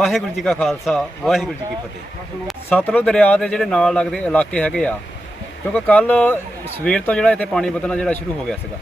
ਵਾਹਿਗੁਰੂ ਜੀ ਕਾ ਖਾਲਸਾ, ਵਾਹਿਗੁਰੂ ਜੀ ਕੀ ਫਤਿਹ। ਸਤਲੁਜ ਦਰਿਆ ਦੇ ਜਿਹੜੇ ਨਾਲ ਲੱਗਦੇ ਇਲਾਕੇ ਹੈਗੇ ਆ, ਕਿਉਂਕਿ ਕੱਲ ਸਵੇਰ ਤੋਂ ਜਿਹੜਾ ਇੱਥੇ ਪਾਣੀ ਵਧਣਾ ਜਿਹੜਾ ਸ਼ੁਰੂ ਹੋ ਗਿਆ ਸੀਗਾ।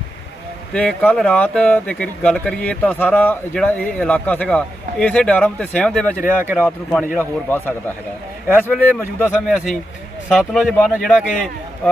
ਤੇ ਕੱਲ ਰਾਤ ਤੇ ਕਰੀ- ਗੱਲ ਕਰੀਏ ਤਾਂ ਸਾਰਾ ਜਿਹੜਾ ਇਹ ਇਲਾਕਾ ਸੀਗਾ, ਇਸੇ ਡਰਮ ਤੇ ਸਹਿਮ ਦੇ ਵਿੱਚ ਰਿਹਾ ਕਿ ਰਾਤ ਨੂੰ ਪਾਣੀ ਜਿਹੜਾ ਹੋਰ ਵੱਧ ਸਕਦਾ ਹੈਗਾ। ਇਸ ਵੇਲੇ ਮੌਜੂਦਾ ਸਮੇਂ ਅਸੀਂ ਸਤਲੁਜ ਬੰਨ ਜਿਹੜਾ ਕਿ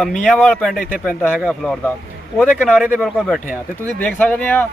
ਮੀਆਂਵਾਲ ਪਿੰਡ ਇੱਥੇ ਪੈਂਦਾ ਹੈਗਾ ਫਲੋਰ ਦਾ। ਉਹਦੇ ਕਿਨਾਰੇ ਤੇ ਬਿਲਕੁਲ ਬੈਠੇ ਆ। ਤੇ ਤੁਸੀਂ ਦੇਖ ਸਕਦੇ ਆ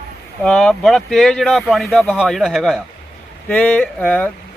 ਬੜਾ ਤੇਜ਼ ਜਿਹੜਾ ਪਾਣੀ ਦਾ ਵਹਾਅ ਜਿਹੜਾ ਹੈਗਾ ਆ। ਤੇ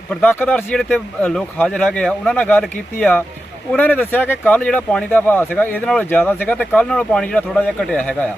ਪ੍ਰਤੱਖਦਰ ਸੀ ਜਿਹੜੇ ਤੇ ਲੋਕ ਹਾਜ਼ਰ ਹੈਗੇ ਆ, ਉਹਨਾਂ ਨਾਲ ਗੱਲ ਕੀਤੀ ਆ। ਉਹਨਾਂ ਨੇ ਦੱਸਿਆ ਕਿ ਕੱਲ ਜਿਹੜਾ ਪਾਣੀ ਦਾ ਭਾਅ ਸੀਗਾ, ਇਹਦੇ ਨਾਲੋਂ ਜ਼ਿਆਦਾ ਸੀਗਾ ਤੇ ਕੱਲ ਨਾਲੋਂ ਪਾਣੀ ਜਿਹੜਾ ਥੋੜਾ ਜਿਹਾ ਘਟਿਆ ਹੈਗਾ ਆ।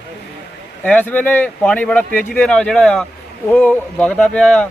ਇਸ ਵੇਲੇ ਪਾਣੀ ਬੜਾ ਤੇਜ਼ੀ ਦੇ ਨਾਲ ਜਿਹੜਾ ਆ, ਉਹ ਵਗਦਾ ਪਿਆ ਆ।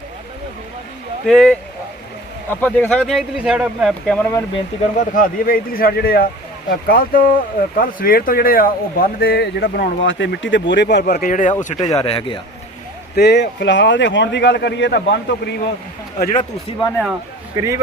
ਤੇ ਆਪਾਂ ਦੇਖ ਸਕਦੇ ਹਾਂ ਇਧਰਲੀ ਸਾਈਡ ਮੈਂ ਕੈਮਰਾਮੈਨ ਬੇਨਤੀ ਕਰੂੰਗਾ, ਦਿਖਾ ਦਈਏ ਵੀ ਇਧਰਲੀ ਸਾਈਡ ਜਿਹੜੇ ਆ ਕੱਲ ਤੋਂ ਕੱਲ ਸਵੇਰ ਤੋਂ ਜਿਹੜੇ ਆ, ਉਹ ਬੰਨ ਦੇ ਜਿਹੜਾ ਬਣਾਉਣ ਵਾਸਤੇ ਮਿੱਟੀ ਦੇ ਬੋਰੇ ਭਰ ਭਰ ਕੇ ਜਿਹੜੇ ਆ, ਉਹ ਸਿੱਟੇ ਜਾ ਰਹੇ ਹੈਗੇ ਆ। ਤੇ ਫਿਲਹਾਲ ਦੇ ਹੁਣ ਦੀ ਗੱਲ ਕਰੀਏ ਤਾਂ ਬੰਨ ਤੋਂ ਕਰੀਬ ਅ, ਜਿਹੜਾ ਤੁਸੀਂ ਬੰਨ ਆ ਕਰੀਬ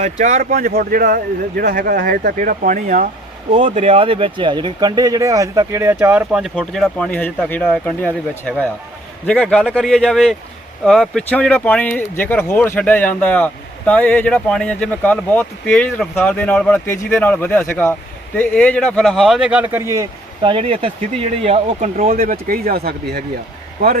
4-5 ਫੁੱਟ ਜਿਹੜਾ ਜਿਹੜਾ ਹੈਗਾ ਹਜੇ ਤੱਕ ਜਿਹੜਾ ਪਾਣੀ ਆ ਉਹ ਦਰਿਆ ਦੇ ਵਿੱਚ ਆ। ਜਿਹੜੇ ਕੰਢੇ ਜਿਹੜੇ ਆ ਹਜੇ ਤੱਕ ਜਿਹੜੇ ਆ 4-5 ਫੁੱਟ ਜਿਹੜਾ ਪਾਣੀ ਹਜੇ ਤੱਕ ਜਿਹੜਾ ਕੰਢਿਆਂ ਦੇ ਵਿੱਚ ਹੈਗਾ ਆ। ਜੇਕਰ ਗੱਲ ਕਰੀਏ ਜਾਵੇ ਅ, ਪਿੱਛੋਂ ਜਿਹੜਾ ਪਾਣੀ ਜੇਕਰ ਹੋਰ ਛੱਡਿਆ ਜਾਂਦਾ ਆ ਤਾਂ ਇਹ ਜਿਹੜਾ ਪਾਣੀ ਆ ਜਿਵੇਂ ਕੱਲ ਬਹੁਤ ਤੇਜ਼ ਰਫ਼ਤਾਰ ਦੇ ਨਾਲ ਬੜਾ ਤੇਜ਼ੀ ਦੇ ਨਾਲ ਵਧਿਆ ਸੀਗਾ ਤੇ ਇਹ ਜਿਹੜਾ ਫਿਲਹਾਲ ਦੇ ਗੱਲ ਕਰੀਏ ਤਾਂ ਜਿਹੜੀ ਇੱਥੇ ਸਥਿਤੀ ਜਿਹੜੀ ਆ ਉਹ ਕੰਟਰੋਲ ਦੇ ਵਿੱਚ ਕਹੀ ਜਾ ਸਕਦੀ ਹੈਗੀ ਆ। ਪਰ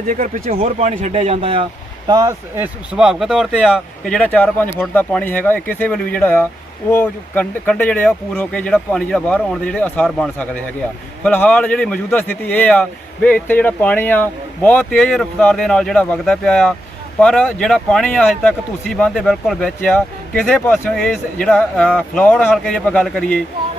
ਜੇਕਰ ਪਿੱਛੇ ਹੋਰ ਪਾਣੀ ਛੱਡਿਆ ਜਾਂਦਾ ਆ ਤਾਂ ਇਸ ਸੁਭਾਵਿਕ ਤੌਰ ਤੇ ਆ ਕਿ ਜਿਹੜਾ 4-5 ਫੁੱਟ ਦਾ ਪਾਣੀ ਹੈਗਾ ਇਹ ਕਿਸੇ ਵੇਲੇ ਵੀ ਜਿਹੜਾ ਆ ਉਹ ਜੋ ਕੰਢੇ ਜਿਹੜੇ ਆ ਉਹ ਪੂਰ ਹੋ ਕੇ ਜਿਹੜਾ ਪਾਣੀ ਜਿਹੜਾ ਬਾਹਰ ਆਉਣ ਦੇ ਜਿਹੜੇ ਅਸਾਰ ਬਣ ਸਕਦੇ ਹੈਗੇ ਆ। ਫਿਲਹਾਲ ਜਿਹੜੀ ਮੌਜੂਦਾ ਸਥਿਤੀ ਇਹ ਆ ਵੀ ਇੱਥੇ ਜਿਹੜਾ ਪਾਣੀ ਆ ਬਹੁਤ ਤੇਜ਼ ਰਫ਼ਤਾਰ ਦੇ ਨਾਲ ਜਿਹੜਾ ਵਗਦਾ ਪਿਆ ਆ। ਪਰ ਜਿਹੜਾ ਪਾਣੀ ਆ ਹਜੇ ਤੱਕ ਤੁਸੀਂ ਬੰਦ ਬਿਲਕੁਲ ਵਿੱਚ ਆ। ਕਿਸੇ ਪਾਸਿਓਂ ਇਸ ਜਿਹੜਾ ਅ, ਫਲੋਰ ਹਲਕੇ ਦੀ ਆਪਾਂ ਗੱਲ ਕਰੀਏ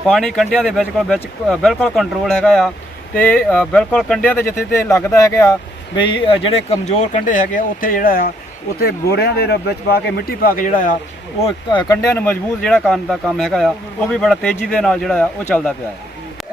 ਪਾਣੀ ਕੰਢਿਆਂ ਦੇ ਬਿਲਕੁਲ ਵਿੱਚ ਬਿਲਕੁਲ ਕੰਟਰੋਲ ਹੈਗਾ ਆ। ਤੇ ਬਿਲਕੁਲ ਕੰਢਿਆਂ 'ਤੇ ਜਿੱਥੇ ਤੇ ਲੱਗਦਾ ਹੈਗਾ ਆ ਬਈ ਜਿਹੜੇ ਕਮਜ਼ੋਰ ਕੰਢੇ ਹੈਗੇ ਆ, ਉੱਥੇ ਜਿਹੜਾ ਆ, ਉੱਥੇ ਬੋਰਿਆਂ ਦੇ ਵਿੱਚ ਪਾ ਕੇ, ਮਿੱਟੀ ਪਾ ਕੇ ਜਿਹੜਾ ਆ, ਉਹ ਕ- ਕੰਢਿਆਂ ਨੂੰ ਮਜ਼ਬੂਤ ਜਿਹੜਾ ਕਰਨ ਦਾ ਕੰਮ ਹੈਗਾ ਆ, ਉਹ ਵੀ ਬੜਾ ਤੇਜ਼ੀ ਦੇ ਨਾਲ ਜਿਹੜਾ ਆ, ਉਹ ਚੱਲਦਾ ਪਿਆ ਹੈ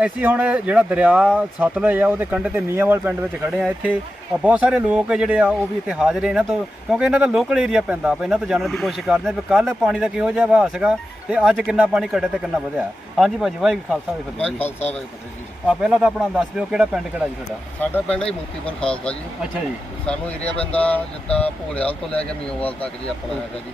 ਅਸੀਂ ਹੁਣ ਜਿਹੜਾ ਦਰਿਆ ਸਤਲੁਜ ਆ ਉਹਦੇ ਕੰਢੇ ਤੇ ਮੀਆਂਵਾਲ ਪਿੰਡ ਵਿੱਚ ਖੜੇ ਆ। ਇੱਥੇ ਬਹੁਤ ਸਾਰੇ ਲੋਕ ਜਿਹੜੇ ਆ ਉਹ ਵੀ ਇੱਥੇ ਹਾਜ਼ਰ ਨੇ ਇਹਨਾਂ ਤੋਂ ਕਿਉਂਕਿ ਇਹਨਾਂ ਦਾ ਲੋਕਲ ਏਰੀਆ ਪੈਂਦਾ ਆਪਾਂ ਇਹਨਾਂ ਤੋਂ ਜਾਣਨ ਦੀ ਕੋਸ਼ਿਸ਼ ਕਰਦੇ ਆ ਵੀ ਕੱਲ ਪਾਣੀ ਦਾ ਕਿਹੋ ਜਿਹਾ ਵਹਾਅ ਸੀਗਾ ਤੇ ਅੱਜ ਕਿੰਨਾ ਪਾਣੀ ਘਟਿਆ ਤੇ ਕਿੰਨਾ ਵਧਿਆ। ਹਾਂਜੀ ਭਾਜੀ ਵਾਹਿਗੁਰੂ ਖਾਲਸਾ ਵਾਹਿਗੁਰੂ ਫਤਿਹ ਜੀ। ਖਾਲਸਾ ਵਾਹਿ ਫਤਿਹ ਜੀ। ਆ ਪਹਿਲਾਂ ਤਾਂ ਆਪਣਾ ਦੱਸ ਦਿਓ ਕਿਹੜਾ ਪਿੰਡ ਕਿਹੜਾ ਜੀ ਤੁਹਾਡਾ? ਸਾਡਾ ਪਿੰਡ ਹੈ ਮੋਤੀਪੁਰ ਖਾਲਸਾ ਜੀ। ਅੱਛਾ ਜੀ। ਸਾਨੂੰ ਏਰੀਆ ਪੈਂਦਾ ਜਿੱਦਾਂ ਭੋਲੇਵਾਲ ਤੋਂ ਲੈ ਕੇ ਮੀਓਵਾਲ ਤੱਕ ਜੀ ਆਪਣਾ ਹੈਗਾ ਜੀ।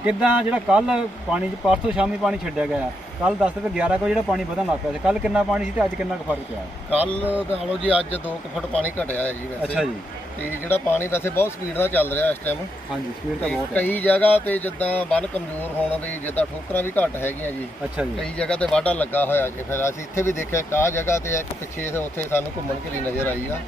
ਕਿੱਦਾਂ ਜਿਹੜਾ ਕੱਲ ਪਾਣੀ ਚ ਪਰਸੋਂ ਸ਼ਾਮੀ ਪਾਣੀ ਛੱਡਿਆ ਗਿਆ? ਕੱਲ ਦੱਸਦੇ ਤੇ 11 ਵਜੇ ਜਿਹੜਾ ਪਾਣੀ ਵਧਣ ਲੱਗ ਪਿਆ ਸੀ। ਕੱਲ ਕਿੰਨਾ ਪਾਣੀ ਸੀ ਤੇ ਅੱਜ ਕਿੰਨਾ ਕੁ ਫ਼ਰਕ ਪਿਆ? ਕੱਲ ਨਾਲੋਂ ਜੀ ਅੱਜ 2 ਫੁੱਟ ਪਾਣੀ ਘਟਿਆ ਹੈ ਜੀ ਵੈਸੇ। ਅੱਛਾ ਜੀ। ਤੇ ਜਿਹੜਾ ਪਾਣੀ ਵੈਸੇ ਬਹੁਤ ਸਪੀਡ ਨਾਲ ਚੱਲ ਰਿਹਾ ਇਸ ਟਾਈਮ ਹਾਂਜੀ ਸਪੀਡ ਤਾਂ ਬਹੁਤ ਹੈ। ਕਈ ਜਗ੍ਹਾ ਤੇ ਜਿੱਦਾਂ ਬੰਨ ਕਮਜ਼ੋਰ ਹੋਣ ਦੀ ਜਿੱਦਾਂ ਠੋਕਰਾਂ ਵੀ ਘੱਟ ਹੈਗੀਆਂ ਜੀ। ਅੱਛਾ ਜੀ। ਕਈ ਜਗ੍ਹਾ ਤੇ ਵਾਢਾ ਲੱਗਾ ਹੋਇਆ ਜੀ ਫਿਰ। ਅਸੀਂ ਇੱਥੇ ਵੀ ਦੇਖਿਆ ਆਹ ਜਗ੍ਹਾ ਤੇ ਇੱਕ ਪਿੱਛੇ ਤੇ ਉੱਥੇ ਸਾਨੂੰ ਘੁੰਮਣ ਘਰੀ ਨਜ਼ਰ ਆਈ ਆ।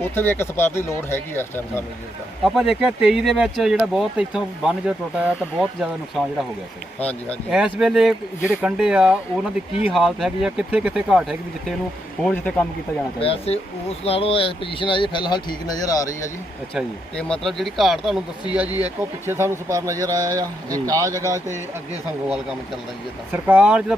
ਉੱਥੇ ਵੀ ਇੱਕ ਸਪਾਰ ਦੀ ਲੋੜ ਹੈਗੀ ਆ ਇਸ ਟਾਈਮ ਸਾਨੂੰ ਜੀ ਦਾ ਆਪਾਂ ਦੇਖਿਆ 23 ਦੇ ਵਿੱਚ ਜਿਹੜਾ ਬਹੁਤ ਇੱਥੋਂ ਬੰਨ ਜਦੋਂ ਟੁੱਟਾ ਤਾਂ ਬਹੁਤ ਜ਼ਿਆਦਾ ਨੁਕਸਾਨ ਜਿਹੜਾ ਹੋ ਗਿਆ ਸੀ। ਹਾਂਜੀ ਹਾਂਜੀ। ਇਸ ਵੇਲੇ ਜਿਹੜੇ ਕੰਡੇ ਆ ਉਹਨਾਂ ਦੀ ਕੀ ਹਾਲਤ ਹੈਗੀ ਆ ਕਿੱਥੇ ਕਿੱਥੇ ਘਾਟ ਹੈਗੀ ਵੀ ਜਿੱਥੇ ਇਹਨੂੰ ਹੋਰ ਜਿੱਥੇ ਕੰਮ ਕੀਤਾ ਜਾਣਾ ਚਾਹੀਦਾ? ਵੈਸੇ ਉਸ ਨਾਲੋਂ ਪੋਜੀਸ਼ਨ ਆ ਜੀ ਫਿਲਹਾਲ ਠੀਕ ਨਜ਼ਰ ਆ ਰਹੀ ਆ ਜੀ। ਅੱਛਾ ਜੀ। ਤੇ ਮਤਲਬ ਜਿਹੜੀ ਘਾਟ ਤੁਹਾਨੂੰ ਦੱਸੀ ਆ ਜੀ ਇੱਕ ਉਹ ਪਿੱਛੇ ਸਾਨੂੰ ਸਪਾਰ ਨਜ਼ਰ ਆਇਆ ਆ ਇੱਕ ਆ ਜਗ੍ਹਾ ਤੇ ਅੱਗੇ ਸੰਗੋਵਾਲ ਕੰਮ ਚੱਲਦਾ ਜੀ ਇਦਾਂ ਸਰਕਾਰ ਜਿਹੜਾ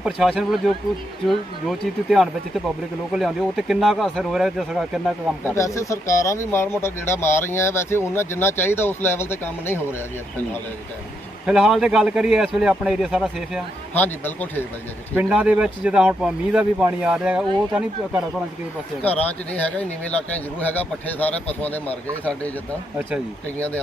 ਪ੍ਰਸ਼ਾਸਨ ਵੱਲੋਂ ਜੋ ਕੁਛ- ਜੋ ਜੋ ਚੀਜ਼ ਤੇ ਧਿਆਨ ਵਿੱਚ ਇੱਥੇ ਪਬਲਿਕ ਲੋਕ ਲਿਆਉਂਦੇ ਉਹ ਤੇ ਕਿੰਨਾ ਕੁ ਅਸਰ ਹੋ ਰਿਹਾ ਤੇ ਸਰਕਾਰ ਕਿੰਨਾ ਕੁ ਕੰਮ ਕਰ ਰਹੀ ਹੈ? ਵੈਸੇ ਸਰਕਾਰਾਂ ਵੀ ਮਾੜਾ ਮੋਟਾ ਗੇੜਾ ਮਾਰ ਰਹੀਆਂ ਆ ਵੈਸੇ ਉਹਨਾਂ ਜਿੰਨਾ ਚਾਹੀਦਾ ਉਸ ਲੈਵਲ ਤੇ ਕੰਮ ਨਹੀਂ ਹੋ ਰਿਹਾ ਜੀ ਇਸ ਫਿਲਹਾਲ ਇਸ ਟਾਈਮ ਫਿਲਹਾਲ ਤੇ ਗੱਲ ਕਰੀਏ ਇਸ ਵੇਲੇ ਆਪਣਾ ਏਰੀਆ ਸਾਰਾ ਸੇਫ ਆ। ਹਾਂਜੀ ਬਿਲਕੁਲ ਠੀਕ ਭਾਈ ਜੀ ਠੀਕ ਪਿੰਡਾਂ ਦੇ ਵਿੱਚ ਜਿੱਦਾਂ ਹੁਣ ਪਾ- ਮੀਂਹ ਦਾ ਵੀ ਪਾਣੀ ਆ ਰਿਹਾ ਹੈਗਾ ਉਹ ਤਾਂ ਨਹੀਂ ਘਰਾਂ ਘਰਾਂ ਚ ਕਿਸੇ ਪਾਸੇ ਹੈਗਾ। ਘਰਾਂ 'ਚ ਨਹੀਂ ਹੈਗਾ ਜੀ, ਨੀਵੇਂ ਇਲਾਕਿਆਂ 'ਚ ਜ਼ਰੂਰ ਹੈਗਾ ਪੱਠੇ ਸਾਰੇ ਪਸ਼ੂਆਂ ਦੇ ਮਰ ਗਏ ਸਾਡੇ ਜਿੱਦਾਂ। ਅੱਛਾ ਜੀ। ਕਈਆਂ ਦੇ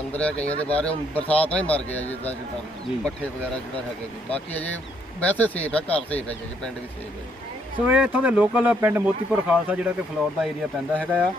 ਅੰਦਰ ਆ ਕਈਆਂ ਦੇ ਬਾਹਰ ਆ, ਉਹ ਬਰਸਾਤ ਨਾਲ ਹੀ ਮਰ ਗਏ ਆ ਜਿੱਦਾਂ ਜੀ। ਜਿੱਦਾਂ ਪੱਠੇ ਵਗੈਰਾ ਜਿਹੜਾ ਹੈਗੇ ਜੀ। ਬਾਕੀ ਅਜੇ ਵੈਸੇ ਸੇਫ ਹੈ ਘਰ ਸੇਫ ਹੈ ਜੀ ਪਿੰਡ ਵੀ ਸੇਫ ਹੈ ਜੀ। ਸੋ ਇਹ ਇੱਥੋਂ ਦੇ ਲੋਕਲ ਪਿੰਡ ਮੋਤੀਪੁਰ ਖਾਲਸਾ ਜਿਹੜਾ ਕਿ ਫਲੋਰ ਦਾ ਏਰੀਆ ਪੈਂਦਾ ਹੈਗਾ ਆ।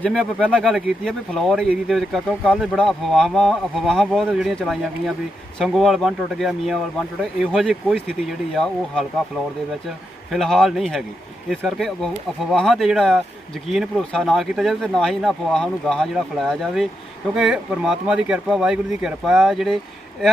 ਜਿਵੇਂ ਆਪਾਂ ਪਹਿਲਾਂ ਗੱਲ ਕੀਤੀ ਹੈ ਵੀ ਫਲੋਰ ਏਰੀਆ ਦੇ ਵਿੱਚ ਕਿਉਂਕਿ ਕੱਲ ਬੜਾ ਅਫਵਾਹਾਂ ਅਫਵਾਹਾਂ ਬਹੁਤ ਜਿਹੜੀਆਂ ਚਲਾਈਆਂ ਗਈਆਂ ਵੀ ਸੰਗੋਵਾਲ ਬੰਨ ਟੁੱਟ ਗਿਆ, ਮੀਆਂਵਾਲ ਬੰਨ ਟੁੱਟ ਗਿਆ, ਇਹੋ ਜਿਹੀ ਕੋਈ ਸਥਿਤੀ ਜਿਹੜੀ ਆ ਉਹ ਹਲਕਾ ਫਲੋਰ ਦੇ ਵਿੱਚ ਫਿਲਹਾਲ ਨਹੀਂ ਹੈਗੀ। ਇਸ ਕਰਕੇ ਅਫ- ਅਫਵਾਹਾਂ ਤੇ ਜਿਹੜਾ ਆ ਯਕੀਨ ਭਰੋਸਾ ਨਾ ਕੀਤਾ ਜਾਵੇ ਤੇ ਨਾ ਹੀ ਇਹਨਾਂ ਅਫਵਾਹਾਂ ਨੂੰ ਗਾਹਾਂ ਜਿਹੜਾ ਫੈਲਾਇਆ ਜਾਵੇ। ਕਿਉਂਕਿ ਪਰਮਾਤਮਾ ਦੀ ਕਿਰਪਾ ਵਾਹਿਗੁਰੂ ਦੀ ਕਿਰਪਾ ਆ ਜਿਹੜੇ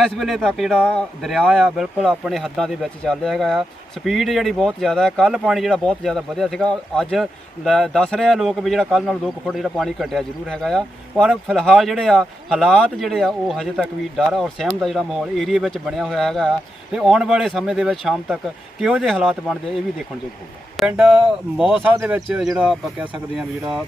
ਇਸ ਵੇਲੇ ਤੱਕ ਜਿਹੜਾ ਦਰਿਆ ਆ ਬਿਲਕੁਲ ਆਪਣੇ ਹੱਦਾਂ ਦੇ ਵਿੱਚ ਚੱਲ ਰਿਹਾ ਹੈਗਾ ਆ। ਸਪੀਡ ਜਿਹੜੀ ਬਹੁਤ ਜ਼ਿਆਦਾ ਹੈ ਕੱਲ ਪਾਣੀ ਜਿਹੜਾ ਬਹੁਤ ਜ਼ਿਆਦਾ ਵਧਿਆ ਸੀਗਾ। ਅੱਜ ਲੈ- ਦੱਸ ਰਿਹਾ ਲੋਕ ਵੀ ਜਿਹੜਾ ਕੱਲ ਨਾਲ 2 ਫੁੱਟ ਜਿਹੜਾ ਪਾਣੀ ਘਟਿਆ ਜ਼ਰੂਰ ਹੈਗਾ ਆ। ਪਰ ਫਿਲਹਾਲ ਜਿਹੜੇ ਆ ਹਾਲਾਤ ਜਿਹੜੇ ਆ ਉਹ ਹਜੇ ਤੱਕ ਵੀ ਡਰ ਔਰ ਸਹਿਮ ਦਾ ਜਿਹੜਾ ਮਾਹੌਲ ਏਰੀਆ ਵਿੱਚ ਬਣਿਆ ਹੋਇਆ ਹੈਗਾ ਆ। ਤੇ ਆਉਣ ਵਾਲੇ ਸਮੇਂ ਦੇ ਵਿੱਚ ਸ਼ਾਮ ਤੱਕ ਕਿਹੋ ਜਿਹੇ ਹਾਲਾਤ ਬਣਦੇ ਆ, ਇਹ ਵੀ ਦੇਖਣ ਯੋਗ ਹੋਊਗਾ। ਪਿੰਡ ਮੌਸਾ ਦੇ ਵਿੱਚ ਜਿਹੜਾ ਆਪਾਂ ਕਹਿ ਸਕਦੇ ਹਾਂ ਵੀ ਜਿਹੜਾ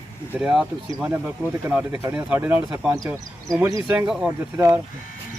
ਦਰਿਆ ਤੁਸੀਂ ਬੰਨ੍ਹਿਆ ਬਿਲਕੁਲ ਉਹਦੇ ਕਿਨਾਰੇ ਤੇ ਖੜੇ ਆ। ਸਾਡੇ ਨਾਲ ਸਰਪੰਚ ਉਮਰਜੀਤ ਸਿੰਘ ਔਰ ਜਥੇਦਾਰ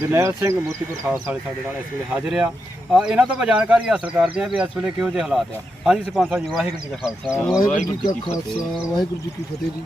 ਜਰਨੈਲ ਸਿੰਘ ਮੋਤੀਪੁਰ ਖਾਲਸਾ ਵਾਲੇ ਸਾਡੇ ਨਾਲ ਇਸ ਵੇਲੇ ਹਾਜ਼ਰ ਆ। ਅ, ਇਹਨਾਂ ਤੋਂ ਆਪਾਂ ਜਾਣਕਾਰੀ ਹਾਸਲ ਕਰਦੇ ਹਾਂ ਵੀ ਇਸ ਵੇਲੇ ਕਿਹੋ ਜਿਹੇ ਹਾਲਾਤ ਆ। ਹਾਂਜੀ ਸਰਪੰਚ ਸਾਹਿਬ ਜੀ ਵਾਹਿਗੁਰੂ ਜੀ ਕਾ ਖਾਲਸਾ। ਵਾਹਿਗੁਰੂ ਜੀ ਕਾ ਖਾਲਸਾ ਵਾਹਿਗੁਰੂ ਜੀ ਕੀ ਫਤਿਹ ਜੀ।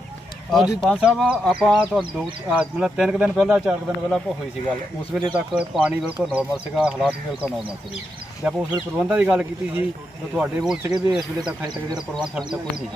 ਅੱਜ ਪੰਜ ਸਾਹਿਬ ਆਪਾਂ ਤੁਹਾਨੂੰ ਦੋ ਅਹ ਮਤਲਬ ਤਿੰਨ ਕੁ ਦਿਨ ਪਹਿਲਾਂ ਚਾਰ ਕੁ ਦਿਨ ਪਹਿਲਾਂ ਆਪਾਂ ਹੋਈ ਸੀ ਗੱਲ। ਉਸ ਵੇਲੇ ਤੱਕ ਪਾਣੀ ਬਿਲਕੁਲ ਨਾਰਮਲ ਸੀਗਾ ਹਾਲਾਤ ਵੀ ਬਿਲਕੁਲ ਨਾਰਮਲ ਸੀਗੇ। ਜੇ ਆਪਾਂ ਉਸ ਵੇਲੇ ਪ੍ਰਬੰਧਾਂ ਦੀ ਗੱਲ ਕੀਤੀ ਸੀ ਤਾਂ ਤੁਹਾਡੇ ਬੋਲ ਸੀਗੇ ਵੀ ਇਸ ਵੇਲੇ ਤੱਕ ਹਜੇ ਤੱਕ ਜਿਹੜਾ ਪ੍ਰਬੰਧ ਸਾਡੇ ਤੱਕ ਕੋਈ ਨਹੀਂ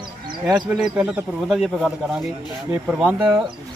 ਹੈ ਇਸ ਵੇਲੇ ਪਹਿਲਾਂ ਤਾਂ ਪ੍ਰਬੰਧਾਂ ਦੀ ਆਪਾਂ ਗੱਲ ਕਰਾਂਗੇ ਵੀ ਪ੍ਰਬੰਧ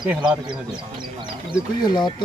ਤੇ ਹਾਲਾਤ ਕਿਹੋ ਜਿਹੇ ਦੇਖੋ ਜੀ ਹਾਲਾਤ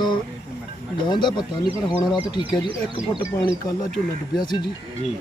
ਗਾਂ ਦਾ ਪਤਾ ਨਹੀਂ ਪਰ ਹੁਣ ਹਾਲਾਤ ਠੀਕ ਹੈ ਜੀ। 1 ਫੁੱਟ ਪਾਣੀ ਕੱਲ੍ਹ ਝੋਨਾ ਡੁੱਬਿਆ ਸੀ ਜੀ। ਜੀ।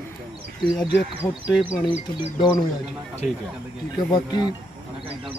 ਤੇ ਅੱਜ 1 ਫੁੱਟ ਤੇ ਪਾਣੀ ਥੱਲੇ ਡਾਊਨ ਹੋਇਆ ਜੀ। ਠੀਕ ਹੈ। ਠੀਕ ਹੈ ਬਾਕੀ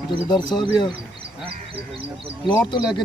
ਜਥੇਦਾਰ ਸਾਹਿਬ ਆ ਫਲੋਰ ਤੋਂ ਲੈ ਕੇ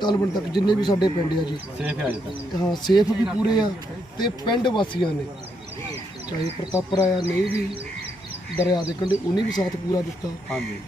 ਤਲਵਣ ਤੱਕ ਜਿੰਨੇ ਵੀ ਸਾਡੇ ਪਿੰਡ ਆ ਜੀ। ਸੇਫ ਹੈ ਤੱਕ ਹਾਂ ਸੇਫ ਵੀ ਪੂਰੇ ਆ ਤੇ ਪਿੰਡ ਵਾਸੀਆਂ ਨੇ। ਚਾਹੇ ਪ੍ਰਤਾਪਰਾ ਆ ਨਹੀਂ ਵੀ ਦਰਿਆ ਦੇ ਕੰਢੇ ਉਹਨੇ ਵੀ ਸਾਥ ਪੂਰਾ ਦਿੱਤਾ। ਹਾਂਜੀ।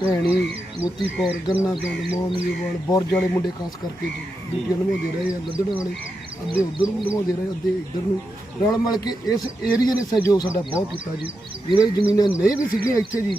ਭੈਣੀ ਮੋਤੀ ਕੌਰ ਗੰਨਾ ਪਿੰਡ ਮੋਮੀਵਾਲ ਬੁਰਜ ਵਾਲੇ ਮੁੰਡੇ ਖਾਸ ਕਰਕੇ ਜੀ ਡਿਊਟੀਆਂ ਨਿਭਾਉਂਦੇ ਰਹੇ ਆ ਲੱਦੜ ਵਾਲੇ। ਅੱਧੇ ਉਧਰ ਨੂੰ ਨਿਭਾਉਂਦੇ ਰਹੇ ਅੱਧੇ ਇੱਧਰ ਨੂੰ। ਰਲ ਮਿਲ ਕੇ ਇਸ ਏਰੀਏ ਨੇ ਸਹਿਯੋਗ ਸਾਡਾ ਬਹੁਤ ਕੀਤਾ ਜੀ। ਜਿਹਨਾਂ ਦੀ ਜ਼ਮੀਨਾਂ ਨਹੀਂ ਵੀ ਸੀਗੀਆਂ ਇੱਥੇ ਜੀ।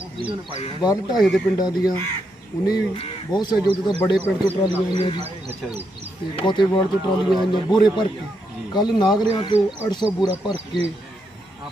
ਬਾਹਰ ਢਾਏ ਦੇ ਪਿੰਡਾਂ ਦੀਆਂ ਉਹਨੇ ਬਹੁਤ ਸਹਿਯੋਗ ਦਿੱਤਾ ਬੜੇ ਪਿੰਡ ਤੋਂ ਟਰਾਲੀਆਂ ਆਈਆਂ ਜੀ। ਅੱਛਾ ਜੀ। ਤੇ ਕੋਤੇਵਾਲ ਤੋਂ ਟਰਾਲੀਆਂ ਆਈਆਂ ਬੋਰੇ ਭਰ ਕੇ। ਕੱਲ ਨਾਗਰਿਆਂ ਤੋਂ 800 ਬੋਰਾ ਭਰ ਕੇ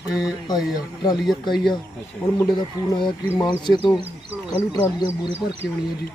ਇਹ ਆਈ ਆ ਟਰਾਲੀ ਇੱਕ ਆਈ ਆ। ਹੁਣ ਮੁੰਡੇ ਦਾ ਫੋਨ ਆਇਆ ਕਿ ਮਾਨਸੇ ਤੋਂ ਕੱਲ ਵੀ ਟਰਾਲੀਆਂ ਬੋਰੇ ਭਰ ਕੇ ਆਉਣੀਆਂ ਜੀ।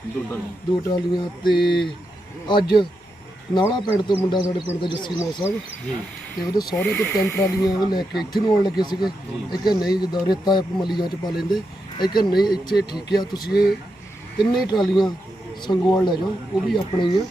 ਦੋ ਟਰਾਲੀਆਂ। ਤੇ ਅੱਜ ਨਾਲਾ ਪਿੰਡ ਤੋਂ ਮੁੰਡਾ ਸਾਡੇ ਪਿੰਡ ਦਾ ਜੱਸੀ ਮੋ ਸਾਹਿਬ। ਜੀ। ਤੇ ਉਹਦੇ ਸਹੁਰੇ ਤੋਂ ਤਿੰਨ ਟਰਾਲੀਆਂ ਉਹ ਲੈ ਕੇ ਇੱਥੇ ਨੂੰ ਆਉਣ ਲੱਗੇ ਸੀਗੇ। ਇਹ ਕਿ ਨਹੀਂ ਜਿੱਦਾਂ ਰੇਤਾ ਮਲੀਆਂ ਚ ਪਾ ਲੈਂਦੇ। ਇਹ ਕਿ ਨਹੀਂ ਇੱਥੇ ਠੀਕ ਆ ਤੁਸੀਂ ਇਹ ਤਿੰਨੇ ਟਰਾਲੀਆਂ ਸੰਗੋਵਾਲ ਲੈ ਜਾਓ, ਉਹ ਵੀ ਆਪਣੇ ਹੀ ਆ।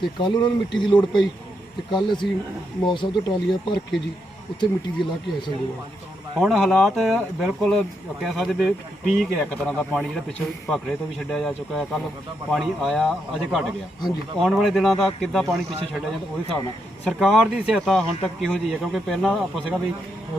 ਤੇ ਕੱਲ ਉਹਨਾਂ ਨੂੰ ਮਿੱਟੀ ਦੀ ਲੋੜ ਪਈ ਤੇ ਕੱਲ ਅਸੀਂ ਮੌਸਮ ਤੋਂ ਟਰਾਲੀਆਂ ਭਰ ਕੇ ਜੀ, ਉੱਥੇ ਮਿੱਟੀ ਦੀ ਲਾ ਕੇ ਆਏ ਸੰਗੋਵਾਲ। ਹੁਣ ਹਾਲਾਤ ਬਿਲਕੁਲ ਕਹਿ ਸਕਦੇ ਵੀ ਪੀਕ ਹੈ ਇੱਕ ਤਰ੍ਹਾਂ ਦਾ ਪਾਣੀ ਜਿਹੜਾ ਪਿੱਛੋਂ ਭਾਖੜੇ ਤੋਂ ਵੀ ਛੱਡਿਆ ਜਾ ਚੁੱਕਾ ਹੈ ਕੱਲ ਪਾਣੀ ਆਇਆ ਅਜੇ ਘਟ ਗਿਆ। ਆਉਣ ਵਾਲੇ ਦਿਨਾਂ ਦਾ ਕਿੱਦਾਂ ਪਾਣੀ ਪਿੱਛੇ ਛੱਡਿਆ ਜਾਂਦਾ ਉਹਦੇ ਹਿਸਾਬ ਨਾਲ। ਸਰਕਾਰ ਦੀ ਸਹਾਇਤਾ ਹੁਣ ਤੱਕ ਕਿਹੋ ਜਿਹੀ ਹੈ? ਕਿਉਂਕਿ ਪਹਿਲਾਂ ਆਪਾਂ ਸੀਗਾ ਵੀ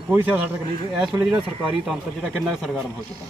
ਕੋਈ ਸਹਾਇਤਾ ਤੱਕ ਨਹੀਂ। ਇਸ ਵੇਲੇ ਜਿਹੜਾ ਸਰਕਾਰੀ ਤੰਤਰ ਜਿਹੜਾ ਕਿੰਨਾ ਸਰਗਰਮ ਹੋ ਚੁੱਕਾ?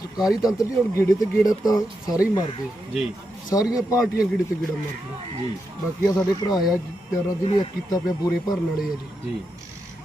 ਸਰਕਾਰੀ ਤੰਤਰ ਜੀ ਹੁਣ ਗੇੜੇ ਤੇ ਗੇੜਾ ਤਾਂ ਸਾਰੇ ਹੀ ਮਾਰਦੇ ਜੀ। ਸਾਰੀਆਂ ਪਾਰਟੀਆਂ ਗੇੜੇ ਤੇ ਗੇੜਾ ਮਾਰਦੀਆਂ। ਜੀ। ਬਾਕੀ ਆ ਸਾਡੇ ਭਰਾ ਆ ਪਿਆਰਾ ਜਿਹਨੇ ਕੀਤਾ ਪਿਆ ਬੋਰੇ ਭਰਨ ਵਾਲੇ ਆ ਜੀ। ਜੀ।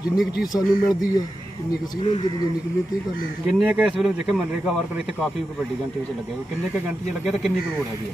ਜਿੰਨੀ ਕੁ ਚੀਜ਼ ਸਾਨੂੰ ਮਿਲਦੀ ਆ ਉਨੀ ਕੁ ਸੀ ਨਾ ਜਦੋਂ ਜਿੰਨੀ ਕੁ ਮਿਹਨਤ ਇਹ ਕਰ ਲੈਂਦੇ। ਕਿੰਨੇ ਕੁ ਇਸ ਵੇਲੇ ਦੇਖੇ ਮਨਰੇਗਾ ਵਰਕਰ ਇੱਥੇ ਕਾਫੀ ਵੱਡੀ ਗਿਣਤੀ ਵਿੱਚ ਲੱਗੇ ਹੋਏ। ਕਿੰਨੇ ਕੁ ਗਿਣਤੀ 'ਚ ਲੱਗੇ ਤੇ ਕਿੰਨੀ ਕੁ ਲੋੜ ਹੈਗੀ ਹੈ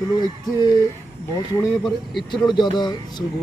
ਚਲੋ ਇੱਥੇ ਬਹੁਤ ਸੋਹਣੇ ਆ ਪਰ ਇੱਥੇ ਨਾਲੋਂ ਜ਼ਿਆਦਾ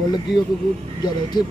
ਲੱਗੀ ਕਿਉਂਕਿ ਜ਼ਿਆਦਾ ਇੱਥੇ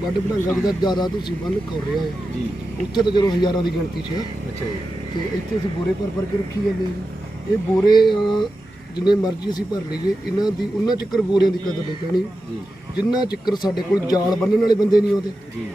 ਵੱਡ ਭੜਾਂਗਾ ਜਿਹਦਾ ਜ਼ਿਆਦਾ ਤੁਸੀਂ ਬੰਨ ਕਰ ਰਿਹਾ ਹੈ। ਜੀ। ਉੱਥੇ ਤਾਂ ਜਦੋਂ ਹਜ਼ਾਰਾਂ ਦੀ ਗਿਣਤੀ 'ਚ ਆ। ਅੱਛਾ ਜੀ। ਤੇ ਇੱਥੇ ਅਸੀਂ ਬੋਰੇ ਭਰ ਭਰ ਕੇ ਰੱਖੀ ਜਾਂਦੇ ਹਾਂ ਜੀ। ਇਹ ਬੋਰੇ ਅਹ, ਜਿੰਨੇ ਮਰਜ਼ੀ ਅਸੀਂ ਭਰ ਲਈਏ ਇਹਨਾਂ ਦੀ ਉਹਨਾਂ ਚੱਕਰ ਬੋਰਿਆਂ ਦੀ ਕਦਰ ਨਹੀਂ ਪੈਣੀ। ਜੀ। ਜਿੰਨਾ ਚੱਕਰ ਸਾਡੇ ਕੋਲ ਜਾਲ ਬੰਨਣ ਵਾਲੇ ਬੰਦੇ ਨਹੀਂ ਆਉਂਦੇ। ਜੀ।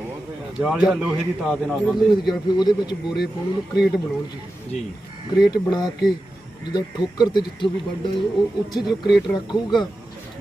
ਜਾਲ ਜਿਹੜਾ ਲੋਹੇ ਦੀ ਤਾਰ ਦੇ ਨਾਲ ਜਿਹੜੇ ਲੋਹੇ ਦੀ ਜਾਲ ਫਿਰ ਉਹਦੇ ਵਿੱਚ ਬੋਰੇ ਪਾਉਣ ਨੂੰ ਕਰੇਟ ਬਣਾਉਣ ਜੀ। ਜੀ। ਕ੍ਰੇਟ ਬਣਾ ਕੇ ਜਿੱਦਾਂ ਠੋਕਰ ਤੇ ਜਿੱਥੋਂ ਵੀ ਵੱਢਾ ਉਹ ਉੱਥੇ ਜਦੋਂ ਕ੍ਰੇਟ ਰੱਖੂਗਾ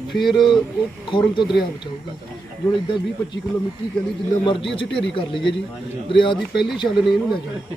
ਫਿਰ ਉਹ ਖੌਰਨ ਤੋਂ ਦਰਿਆ ਬਚਾਊਗਾ। ਜਦੋਂ ਇਦਾਂ 20 25 ਕਿਲੋ ਮਿੱਟੀ ਕਹਿੰਦੀ ਜਿੰਨਾ ਮਰਜ਼ੀ ਅਸੀਂ ਢੇਰੀ ਕਰ ਲਈਏ ਜੀ ਦਰਿਆ ਦੀ ਪਹਿਲੀ ਛੱਲ ਨੇ ਇਹਨੂੰ ਲੈ ਜਾਣਾ।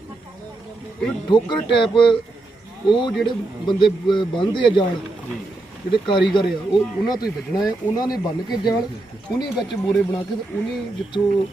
ਇਹ ਠੋਕਰ ਟੈਪ ਉਹ ਜਿਹੜੇ ਬੰਦੇ ਬ- ਬੰਨ੍ਹਦੇ ਆ ਜਾਲ ਜਿਹੜੇ ਕਾਰੀਗਰ ਆ ਉਹ ਉਹਨਾਂ ਤੋਂ ਹੀ ਵੱਜਣਾ ਹੈ। ਉਹਨਾਂ ਨੇ ਬੰਨ ਕੇ ਜਾਲ ਉਹਨੇ ਵਿੱਚ ਬੋਰੇ ਬਣਾ ਕੇ ਤੇ ਉਹਨੇ ਜਿੱਥੋਂ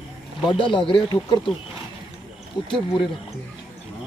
ਵਾਢਾ ਲੱਗ ਰਿਹਾ ਠੋਕਰ ਤੋਂ ਉੱਥੇ ਬੋਰੇ ਰੱਖਣੇ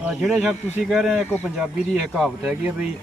ਆ। ਜਿਹੜੇ ਸ਼ਬਦ ਤੁਸੀਂ ਕਹਿ ਰਹੇ ਹੋ ਇੱਕ ਉਹ ਪੰਜਾਬੀ ਦੀ ਇਹ ਕਹਾਵਤ ਹੈਗੀ ਹੈ ਵੀ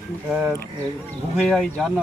ਬੂਹੇ ਆਈ ਜਨ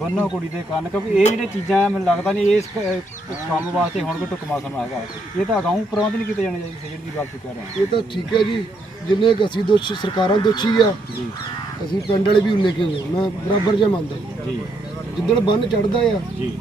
ਬੰਨੋ ਕੁੜੀ ਦੇ ਕੰਨ ਕਿਉਂਕਿ ਇਹ ਜਿਹੜੇ ਚੀਜ਼ਾਂ ਆ, ਮੈਨੂੰ ਲੱਗਦਾ ਨਹੀਂ ਇਸ ਕੰਮ ਵਾਸਤੇ ਹੁਣ ਕੋਈ ਟੁਕਮਾ ਸਮਾਂ ਹੈਗਾ। ਇਹ ਤਾਂ ਅਗਾਊਂ ਪ੍ਰਬੰਧ ਨਹੀਂ ਕੀਤੇ ਜਾਣੇ ਚਾਹੀਦੇ ਜਿਹੜੀ ਗੱਲ ਤੁਸੀਂ ਕਹਿ ਰਹੇ ਹੋ। ਇਹ ਤਾਂ ਠੀਕ ਹੈ ਜੀ ਜਿੰਨੇ ਅਸੀਂ ਦੋਸ਼ੀ ਸਰਕਾਰਾਂ ਦੋਸ਼ੀ ਆ ਅਸੀਂ ਪਿੰਡ ਵਾਲੇ ਵੀ ਉਨੇ ਕੇ ਹੀ ਆ। ਮੈਂ ਬਰਾਬਰ ਜਿਹਾ ਮੰਨਦਾ। ਜੀ। ਜਿੱਦਣ ਬੰਨ ਚੜਦਾ ਆ ਜੀ।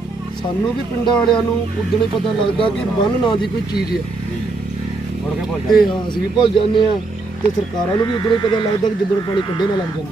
ਸਾਨੂੰ ਵੀ ਪਿੰਡਾਂ ਵਾਲਿਆਂ ਨੂੰ ਉਦੋਂ ਹੀ ਪਤਾ ਲੱਗਦਾ ਕਿ ਬੰਨ ਨਾਂ ਦੀ ਕੋਈ ਚੀਜ਼ ਆ। ਜੀ। ਤੇ ਹਾਂ ਅਸੀਂ ਵੀ ਭੁੱਲ ਜਾਂਦੇ ਆ ਤੇ ਸਰਕਾਰਾਂ ਨੂੰ ਵੀ ਉਦੋਂ ਹੀ ਪਤਾ ਲੱਗਦਾ ਕਿ ਜਦੋਂ ਪਾਣੀ ਕੱਢੇ ਨਾ ਲੱਗ ਜਾਂਦਾ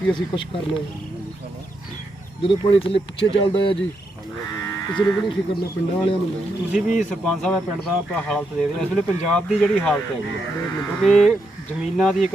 ਕਿ ਅਸੀਂ ਕੁਝ ਕਰਨਾ ਜਦੋਂ ਪਾਣੀ ਥੱਲੇ ਪਿੱਛੇ ਚੱਲਦਾ ਆ ਜੀ ਕਿਸੇ ਨੂੰ ਵੀ ਨਹੀਂ ਫਿਕਰ ਨਾ ਪਿੰਡਾਂ ਵਾਲਿਆਂ ਨੂੰ। ਤੁਸੀਂ ਵੀ ਸਰਪੰਚ ਸਾਹਿਬ ਪਿੰਡ ਦਾ ਆਪਾਂ ਹਾਲਤ ਦੇ ਰਹੇ ਇਸ ਵੇਲੇ ਪੰਜਾਬ ਦੀ ਜਿਹੜੀ ਹਾਲਤ ਹੈਗੀ ਕਿਉਂਕਿ ਜ਼ਮੀਨਾਂ ਦੀ ਇੱਕ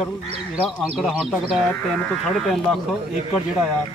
ਜਿਹੜਾ ਅੰਕੜਾ ਹੁਣ ਤੱਕ ਦਾ 3 ਤੋਂ 3.5 ਲੱਖ ਏਕੜ ਜਿਹੜਾ ਆ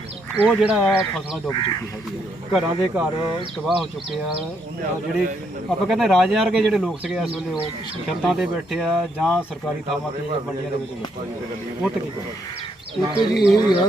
ਉਹ ਜਿਹੜਾ ਆ ਫਸਲਾਂ ਡੁੱਬ ਚੁੱਕੀ ਹੈਗੀ ਹੈ ਘਰਾਂ ਦੇ ਘਰ ਤਬਾਹ ਹੋ ਚੁੱਕੇ ਆ ਅਹ ਜਿਹੜੇ ਆਪਾਂ ਕਹਿੰਦੇ ਰਾਜਿਆਂ ਵਰਗੇ ਜਿਹੜੇ ਲੋਕ ਸੀਗੇ ਇਸ ਵੇਲੇ ਉਹ ਛੱਤਾਂ ਤੇ ਬੈਠੇ ਆ ਜਾਂ ਸਰਕਾਰੀ ਥਾਵਾਂ ਤੇ ਜਾਂ ਮੰਡੀਆਂ ਦੇ ਵਿੱਚ। ਬੈਠੇ ਆ ਉਹ ਤੇ ਕੀ ਕਰੋ ਉੱਥੇ ਜੀ ਇਹ ਆ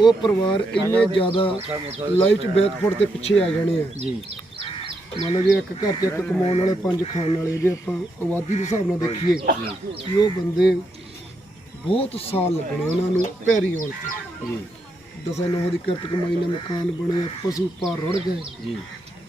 ਉਹ ਪਰਿਵਾਰ ਇੰਨੇ ਜ਼ਿਆਦਾ ਲਾਈਫ ਚ ਬੈਕਫੁੱਟ ਤੇ ਪਿੱਛੇ ਆ ਜਾਣੇ ਆ। ਜੀ। ਮੰਨ ਲਓ ਜੇ ਇੱਕ ਘਰ 'ਚ ਇੱਕ ਕਮਾਉਣ ਵਾਲੇ ਪੰਜ ਖਾਣ ਵਾਲੇ ਜੇ ਆਪਾਂ ਆਬਾਦੀ ਦੇ ਹਿਸਾਬ ਨਾਲ ਦੇਖੀਏ ਕਿ ਉਹ ਬੰਦੇ ਬਹੁਤ ਸਾਲ ਲੱਗਣੇ ਉਹਨਾਂ ਨੂੰ ਪੈਰੀ ਆਉਣ ਤੇ। ਜੀ। ਦਸਾਂ ਨੌ ਦੀ ਕਿਰਤ ਕਮਾਈ ਨਾਲ ਮਕਾਨ ਬਣੇ ਪਸ਼ੂ ਪਾਰ ਰੁੜ ਗਏ। ਜੀ।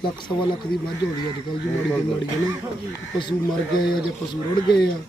ਲੱਖ ਸਵਾ ਲੱਖ ਦੀ ਮੱਝ ਆਉਂਦੀ ਅੱਜ ਕੱਲ ਜੀ ਮਾੜੀ ਦੀ ਮਾੜੀ ਹੈ ਨਾ? ਪਸ਼ੂ ਮਰ ਗਏ ਆ ਜਾਂ ਪਸ਼ੂ ਰੁੜ ਗਏ ਆ।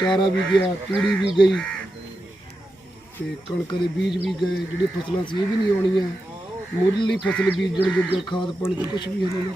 ਚਾਰਾ ਵੀ ਗਿਆ ਤੂੜੀ ਵੀ ਗਈ ਤੇ ਕਣਕ ਦੇ ਬੀਜ ਵੀ ਗਏ ਜਿਹੜੀ ਫਸਲਾਂ ਸੀ ਇਹ ਵੀ ਨਹੀਂ ਆਉਣੀਆਂ। ਮੁੱਢਲੀ ਫਸਲ ਬੀਜਣ ਜੋਗਾ ਖਾਦ ਪਾਣੀ ਤੇ ਕੁਝ ਵੀ ਹੈ ਨਹੀਂ।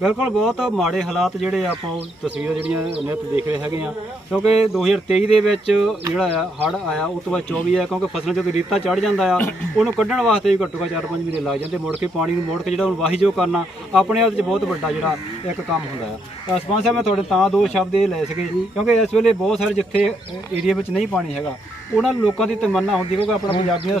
ਬਿਲਕੁਲ ਬਹੁਤ ਮਾੜੇ ਹਾਲਾਤ ਜਿਹੜੇ ਆਪਾਂ ਉਹ ਤਸਵੀਰਾਂ ਜਿਹੜੀਆਂ ਨਿਤ ਦੇਖ ਰਹੇ ਹੈਗੇ ਆ। ਕਿਉਂਕਿ 2023 ਦੇ ਵਿੱਚ ਜਿਹੜਾ ਆ ਹੜ ਆਇਆ ਉਸ ਤੋਂ ਬਾਅਦ 24 ਆ ਕਿਉਂਕਿ ਫਸਲਾਂ ਜਦੋਂ ਰੇਤਾ ਚੜ ਜਾਂਦਾ ਆ ਉਹਨੂੰ ਕੱਢਣ ਵਾਸਤੇ ਵੀ ਘੱਟੋ ਘੱਟ 4-5 ਮਹੀਨੇ ਲੱਗ ਜਾਂਦੇ। ਮੁੜ ਕੇ ਪਾਣੀ ਨੂੰ ਮੋੜ ਕੇ ਜਿਹੜਾ ਹੁਣ ਵਾਹੀ ਜੋ ਕਰਨਾ ਆਪਣੇ ਆਪ 'ਚ ਬਹੁਤ ਵੱਡਾ ਜਿਹੜਾ ਇੱਕ ਕੰਮ ਹੁੰਦਾ ਆ। ਸਰਪੰਚ ਸਾਹਿਬ ਮੈਂ ਤੁਹਾਡੇ ਤਾਂ ਦੋ ਸ਼ਬਦ ਇਹ ਲੈ ਸਕੇ ਕਿਉਂਕਿ ਇਸ ਵੇਲੇ ਬਹੁਤ ਸਾਰੇ ਜਿੱਥੇ ਏਰੀਆ ਵਿੱਚ ਨਹੀਂ ਪਾਣੀ ਹੈਗਾ ਉਹਨਾਂ ਲੋਕਾਂ ਦੀ ਤਮੰਨਾ ਹੁੰਦੀ ਕਿਉਂਕਿ ਆਪਣਾ ਪੰਜਾਬੀਆਂ ਦਾ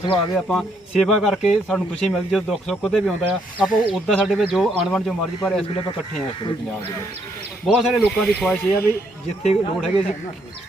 ਸੁਭਾਅ ਹੈ ਆਪਾਂ ਸੇਵਾ ਕਰਕੇ ਸਾਨੂੰ ਖੁਸ਼ੀ ਮਿਲਦੀ ਜਦੋਂ ਦੁੱਖ ਸੁੱਖ ਉਹਦੇ ਵੀ ਆਉਂਦਾ ਆ ਆਪਾਂ ਉਦਾਂ ਸਾਡੇ ਵਿੱਚ ਜੋ ਅਣਵਣ ਜੋ ਮਰਜ਼ੀ ਪਰ ਇਸ ਵੇਲੇ ਆਪਾਂ ਇਕੱਠੇ ਆ ਇਸ ਵੇਲੇ ਪੰਜਾਬ ਦੇ ਵਿੱਚ। ਬਹੁਤ ਸਾਰੇ ਲੋਕਾਂ ਦੀ ਖੁਆਇਸ਼ ਇਹ ਆ ਵੀ ਜਿੱਥੇ ਲੋੜ ਹੈਗੀ ਅਸੀਂ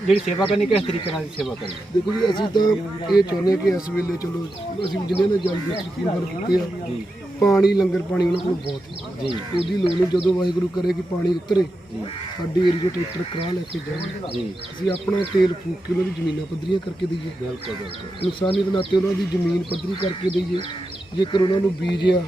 ਜਿਹੜੀ ਸੇਵਾ ਕਰਨੀ ਕਿਸ ਤਰੀਕੇ ਨਾਲ ਸੇਵਾ ਕਰਨੀ ਦੇਖੋ ਜੀ ਅਸੀਂ ਤਾਂ ਇਹ ਚਾਹੁੰਦੇ ਹਾਂ ਕਿ ਇਸ ਵੇਲੇ ਚਲੋ ਅਸੀਂ ਜਿਨ੍ਹਾਂ ਨੇ ਜਲ ਦੀ ਤਕਰੀਬਨ ਕੀਤੇ ਆ ਜੀ। ਪਾਣੀ ਲੰਗਰ ਪਾਣੀ ਉਹਨਾਂ ਕੋਲ ਬਹੁਤ ਹੈ ਜੀ। ਉਹਦੀ ਲੋੜ ਨੂੰ ਜਦੋਂ ਵਾਹਿਗੁਰੂ ਕਰੇ ਕਿ ਪਾਣੀ ਉਤਰੇ ਜੀ। ਸਾਡੇ ਏਰੀਏ ਟਰੈਕਟਰ ਕਰਾ ਲੈ ਕੇ ਜਾਣ। ਜੀ। ਅਸੀਂ ਆਪਣਾ ਤੇਲ ਫੂਕ ਕੇ ਉਹਨਾਂ ਦੀ ਜ਼ਮੀਨਾਂ ਪੱਧਰੀਆਂ ਕਰਕੇ ਦਈਏ। ਬਿਲਕੁਲ ਬਿਲਕੁਲ। ਇਨਸਾਨੀਅਤ ਨਾਤੇ ਉਹਨਾਂ ਦੀ ਜ਼ਮੀਨ ਪੱਧਰੀ ਕਰਕੇ ਦਈਏ। ਜੇਕਰ ਉਹਨਾਂ ਨੂੰ ਬੀਜ ਆ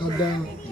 ਖਾਦਾਂ ਜੀ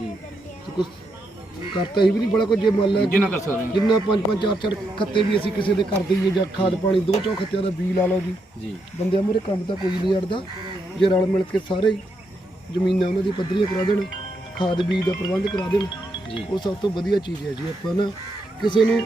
ਕਰਤਾ ਹੀ ਵੀ ਨਹੀਂ ਬੜਾ ਕੁਝ ਜੇ ਮੰਨ ਲੈ ਜਿੰਨਾ ਕਰ ਸਕਦੇ ਜਿੰਨਾ ਪੰਜ ਪੰਜ ਚਾਰ ਚਾਰ ਖੱਤੇ ਵੀ ਅਸੀਂ ਕਿਸੇ ਦੇ ਕਰ ਦਈਏ ਜਾਂ ਖਾਦ ਪਾਣੀ ਦੋ ਚੌ ਖੱਤਿਆਂ ਦਾ ਬੀ ਲਾ ਲਓ ਜੀ। ਜੀ। ਬੰਦਿਆਂ ਮੂਹਰੇ ਕੰਮ ਤਾਂ ਕੋਈ ਨਹੀਂ ਅੜਦਾ। ਜੇ ਰਲ ਮਿਲ ਕੇ ਸਾਰੇ ਹੀ ਜ਼ਮੀਨਾਂ ਉਹਨਾਂ ਦੀ ਪੱਧਰੀਆਂ ਕਰਾ ਦੇਣ ਖਾਦ ਬੀਜ ਦਾ ਪ੍ਰਬੰਧ ਕਰਾ ਦੇਣ ਜੀ। ਉਹ ਸਭ ਤੋਂ ਵਧੀਆ ਚੀਜ਼ ਹੈ ਜੀ। ਆਪਾਂ ਨਾ ਕਿਸੇ ਨੂੰ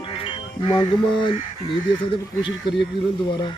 ਮੰਗਮਾ ਨਹੀਂ ਦੇ ਸਕਦੇ ਪਰ ਕੋਸ਼ਿਸ਼ ਕਰੀਏ ਕਿ ਉਹਨਾਂ ਨੂੰ ਦੁਬਾਰਾ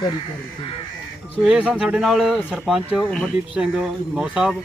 ਭਾਰੀ ਕਰ ਦਿੱਤੇ ਸੋ ਇਹ ਸਨ ਸਾਡੇ ਨਾਲ ਸਰਪੰਚ ਉਮਰਦੀਪ ਸਿੰਘ ਮੌ ਸਾਹਿਬ।